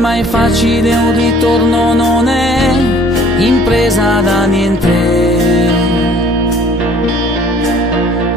mai facile, un ritorno non è impresa da niente.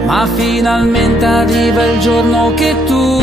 Ma finalmente arriva il giorno che tu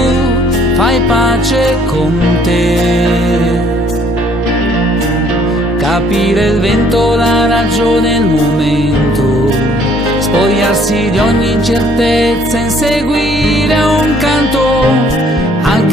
fai pace con te. Capire il vento, la ragione, il momento, spogliarsi di ogni incertezza, inseguire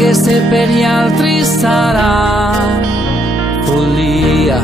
anche se per gli altri sarà follia.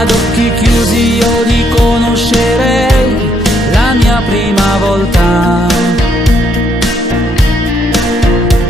Ad occhi chiusi io riconoscerei la mia prima volta.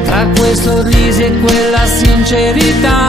Tra quei sorrisi e quella sincerità,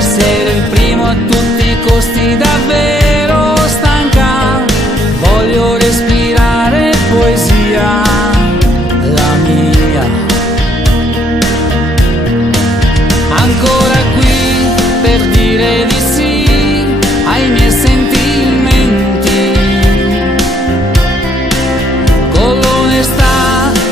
Essere il primo a tutti i costi davvero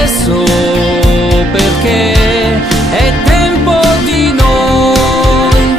adesso perché è tempo di noi.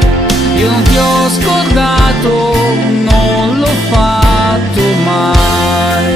Io non ti ho scordato, non l'ho fatto mai.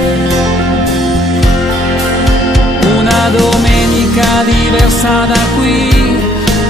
Una domenica diversa da qui,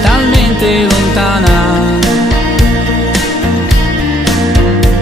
talmente lontana.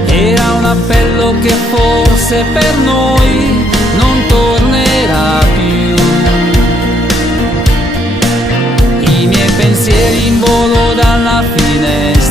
Era un appello che forse per noi volo dalla finestra,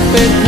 pergunta.